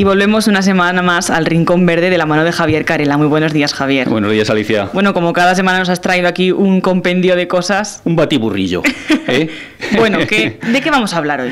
Y volvemos una semana más al Rincón Verde de la mano de Javier Carela. Muy buenos días, Javier. Buenos días, Alicia. Bueno, como cada semana nos has traído aquí un compendio de cosas. Un batiburrillo. ¿eh? bueno, ¿qué, ¿de qué vamos a hablar hoy?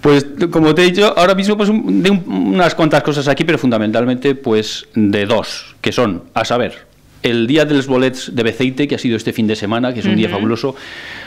Pues, como te he dicho, ahora mismo pues, de unas cuantas cosas aquí, pero fundamentalmente pues de dos, que son, a saber, el día de los bolets de Beceite, que ha sido este fin de semana, que es un día fabuloso.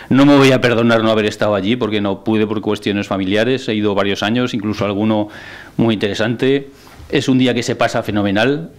No me voy a perdonar no haber estado allí porque no pude por cuestiones familiares. He ido varios años, incluso alguno muy interesante. Es un día que se pasa fenomenal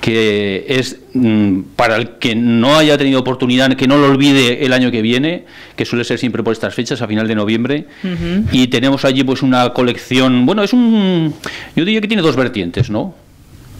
que es mm, para el que no haya tenido oportunidad, que no lo olvide el año que viene, que suele ser siempre por estas fechas, a final de noviembre. Y tenemos allí pues una colección, bueno, es un, yo diría que tiene dos vertientes, ¿no?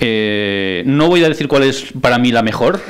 Eh, no voy a decir cuál es para mí la mejor,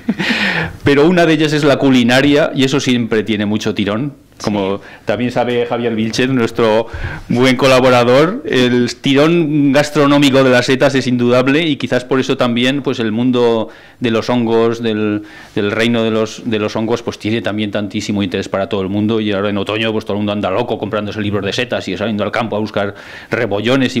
pero una de ellas es la culinaria y eso siempre tiene mucho tirón. Como también sabe Javier Vilches, nuestro buen colaborador, el tirón gastronómico de las setas es indudable y quizás por eso también pues el mundo de los hongos, del, reino de los, de los hongos, pues tiene también tantísimo interés para todo el mundo y ahora en otoño pues todo el mundo anda loco comprándose libros de setas y saliendo al campo a buscar rebollones y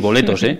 boletos, ¿eh?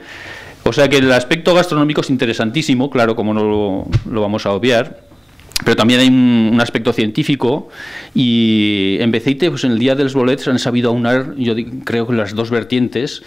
O sea que el aspecto gastronómico es interesantísimo, claro, como no lo, vamos a obviar. Pero también hay un, aspecto científico y en Beceite, pues en el Día de los Bolets han sabido aunar, yo creo que las dos vertientes,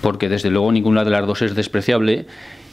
porque desde luego ninguna de las dos es despreciable.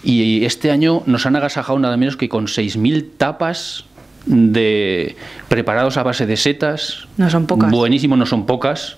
Y este año nos han agasajado nada menos que con 6.000 tapas de preparados a base de setas. No son pocas. Buenísimo, no son pocas.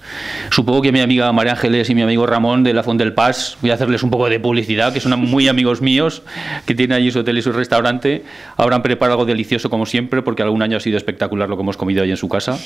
Supongo que mi amiga María Ángeles y mi amigo Ramón de la Font del Paz, voy a hacerles un poco de publicidad, que son muy amigos míos, que tienen allí su hotel y su restaurante, habrán preparado algo delicioso como siempre, porque algún año ha sido espectacular lo que hemos comido ahí en su casa.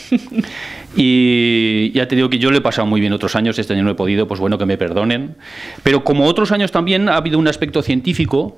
y ya te digo que yo le he pasado muy bien otros años, este año no he podido, pues bueno, que me perdonen. Pero como otros años también ha habido un aspecto científico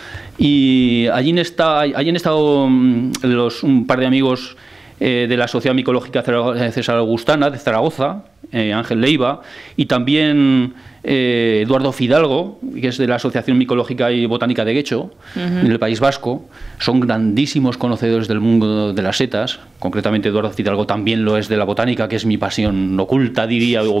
y allí, está, allí han estado mm, los, un par de amigos eh, de la Sociedad Micológica César Augustana de Zaragoza, eh, Ángel Leiva, y también eh, Eduardo Fidalgo, que es de la Asociación Micológica y Botánica de Guecho, en el País Vasco. Son grandísimos conocedores del mundo de las setas. Concretamente, Eduardo Fidalgo también lo es de la botánica, que es mi pasión oculta, diría, o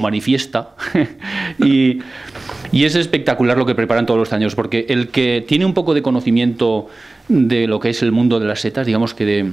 manifiesta. y y es espectacular lo que preparan todos los años, porque el que tiene un poco de conocimiento de lo que es el mundo de las setas, digamos que de,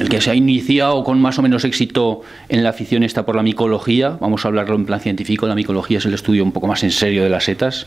el que se ha iniciado con más o menos éxito en la afición está por la micología, vamos a hablarlo en plan científico, la micología es el estudio un poco más en serio de las setas,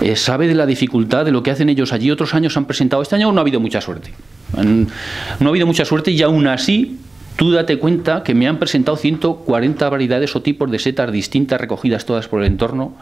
eh, sabe de la dificultad de lo que hacen ellos allí. Otros años han presentado, este año no ha habido mucha suerte. no ha habido mucha suerte y aún así Tú date cuenta que me han presentado 140 variedades o tipos de setas distintas recogidas todas por el entorno,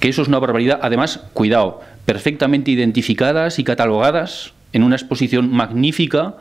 que eso es una barbaridad. Además, cuidado, perfectamente identificadas y catalogadas en una exposición magnífica.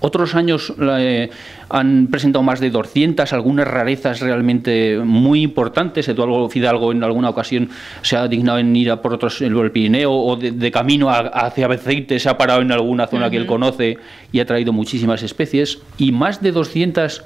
Otros años eh, han presentado más de 200, algunas rarezas realmente muy importantes. Eduardo Fidalgo en alguna ocasión se ha dignado en ir a por otros, en el Pirineo o de, camino hacia Beceite, se ha parado en alguna zona que él conoce y ha traído muchísimas especies. Y más de 200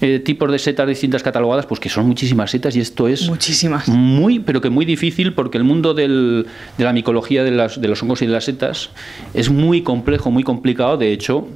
eh, tipos de setas distintas catalogadas, pues que son muchísimas setas y esto es muchísimas. muy, pero que muy difícil porque el mundo de la micología de, los hongos y de las setas es muy complejo, muy complicado. De hecho,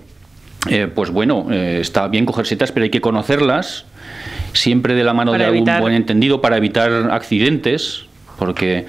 eh, pues bueno, eh, está bien coger setas, pero hay que conocerlas siempre de la mano de algún buen entendido para evitar accidentes, porque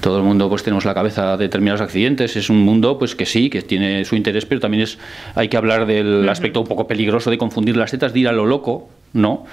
todo el mundo pues tenemos la cabeza de determinados accidentes es un mundo pues que sí que tiene su interés pero también es hay que hablar del aspecto un poco peligroso de confundir las setas de ir a lo loco no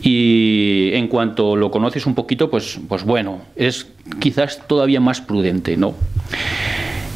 y en cuanto lo conoces un poquito pues pues bueno es quizás todavía más prudente no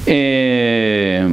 eh,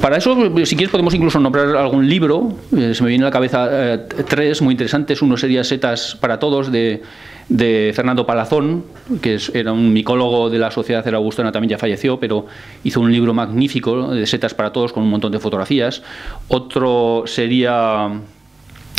para eso, si quieres, podemos incluso nombrar algún libro. Eh, se me viene a la cabeza eh, tres muy interesantes. Uno sería Setas para Todos, de de Fernando Palazón, que era un micólogo de la Sociedad Augustana, también ya falleció, pero hizo un libro magnífico de setas para todos con un montón de fotografías. Otro sería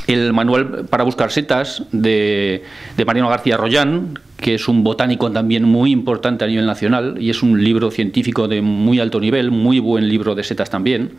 el manual para buscar setas de, de Mariano García Rollán, que es un botánico también muy importante a nivel nacional y es un libro científico de muy alto nivel, muy buen libro de setas también.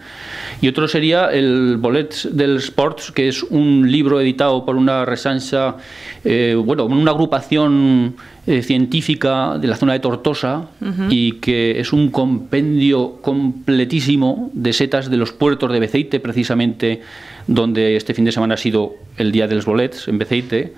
Y otro sería el Bolet del Sports, que es un libro editado por una resancha, eh, bueno, una agrupación eh, científica de la zona de Tortosa y que es un compendio completísimo de setas de los puertos de Beceite, precisamente donde este fin de semana ha sido el día de los bolets en Beceite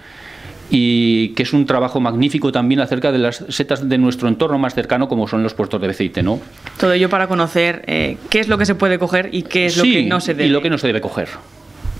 y que es un trabajo magnífico también acerca de las setas de nuestro entorno más cercano como son los puertos de Beceite, ¿no? Todo ello para conocer eh, qué es lo que se puede coger y qué es lo que no se debe. y lo que no se debe coger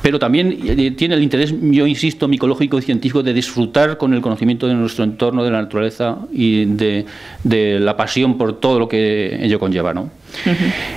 pero también eh, tiene el interés, yo insisto, micológico y científico de disfrutar con el conocimiento de nuestro entorno, de la naturaleza y de, la pasión por todo lo que ello conlleva. ¿no?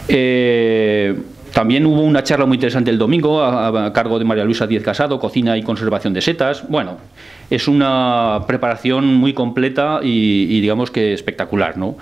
Eh, también hubo una charla muy interesante el domingo a, a cargo de María Luisa Díez Casado, Cocina y Conservación de Setas. Bueno, es una preparación muy completa y, digamos que espectacular. ¿no?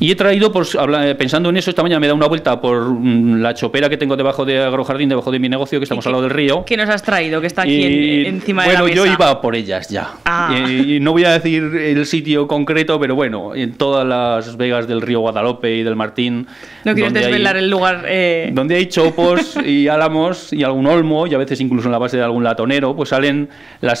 Y he traído, pues, pensando en eso, esta mañana me dado una vuelta por mm, la chopera que tengo debajo de Agrojardín, debajo de mi negocio, que estamos al lado del río. ¿Qué nos has traído? Que está aquí encima de la mesa. Bueno, yo iba por ellas ya. Ah. Y, no voy a decir el sitio concreto, pero bueno, en todas las vegas del río Guadalupe y del Martín. No quieres desvelar el lugar. Eh... Donde hay chopos y álamos y algún olmo, y a veces incluso en la base de algún latonero, pues salen las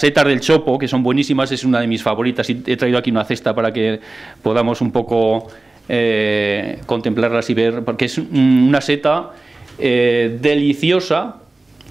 setas del chopo, que son buenísimas, es una de mis favoritas y he traído aquí una cesta para que podamos un poco eh, contemplarlas y ver, porque es una seta eh, deliciosa.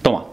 Toma,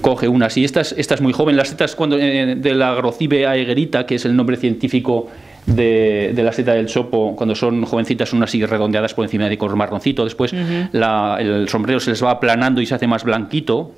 coge una así. Esta es, esta es muy joven. Las setas cuando, eh, de la Agrocibe aegerita, que es el nombre científico de, la seta del chopo, cuando son jovencitas, son así redondeadas por encima de color marroncito. Después el sombrero se les va aplanando y se hace más blanquito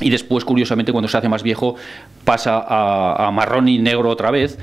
y después, curiosamente, cuando se hace más viejo, pasa a, marrón y negro otra vez.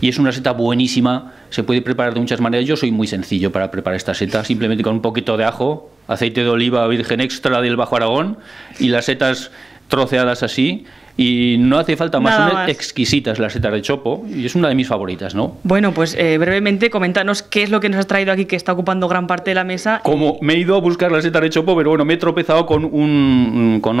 Y es una seta buenísima, se puede preparar de muchas maneras. Yo soy muy sencillo para preparar esta seta, simplemente con un poquito de ajo, aceite de oliva virgen extra del Bajo Aragón y las setas troceadas así y no hace falta más, son exquisitas las setas de chopo y es una de mis favoritas, ¿no? Bueno, pues eh, brevemente coméntanos qué es lo que nos has traído aquí que está ocupando gran parte de la mesa. Como me he ido a buscar la seta de chopo, pero bueno, me he tropezado con un con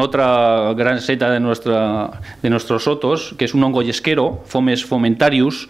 otra gran seta de nuestra de nuestros sotos, que es un hongo yesquero, Fomes fomentarius,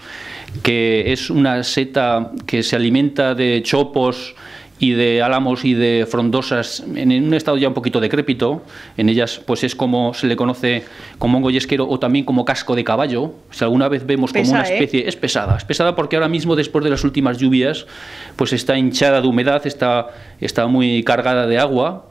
que es una seta que se alimenta de chopos y de álamos y de frondosas en un estado ya un poquito decrépito. En ellas pues es como se le conoce como hongo yesquero o también como casco de caballo. Si alguna vez vemos como una ¿eh? especie... Es pesada, es pesada porque ahora mismo después de las últimas lluvias pues está hinchada de humedad, está, está muy cargada de agua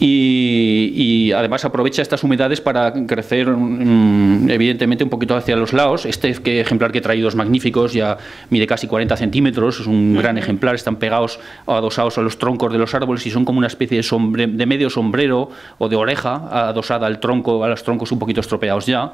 y, además aprovecha estas humedades para crecer mm, evidentemente un poquito hacia los lados. Este ejemplar que he traído es magnífico, ya mide casi 40 centímetros, es un gran ejemplar, están pegados o adosados a los troncos de los árboles y son como una especie de, de medio sombrero o de oreja adosada al tronco, a los troncos un poquito estropeados ya.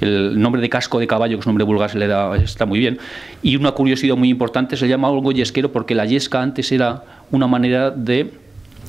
El nombre de casco de caballo, que es un nombre vulgar, se le da, está muy bien. Y una curiosidad muy importante, se llama algo yesquero porque la yesca antes era una manera de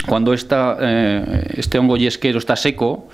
cuando eh, este hongo yesquero está seco,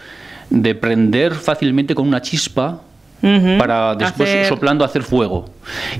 de prender fácilmente con una chispa para después soplando hacer fuego.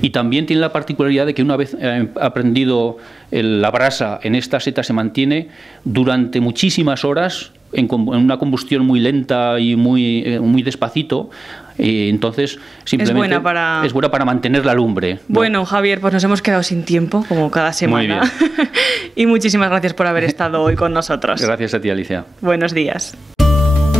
Y también tiene la particularidad de que una vez eh, ha prendido la brasa en esta seta se mantiene durante muchísimas horas en, una combustión muy lenta y muy, eh, muy despacito. Y entonces, simplemente es buena, para... es buena para mantener la lumbre. Bueno, Javier, pues nos hemos quedado sin tiempo, como cada semana. y muchísimas gracias por haber estado hoy con nosotros. Gracias a ti, Alicia. Buenos días.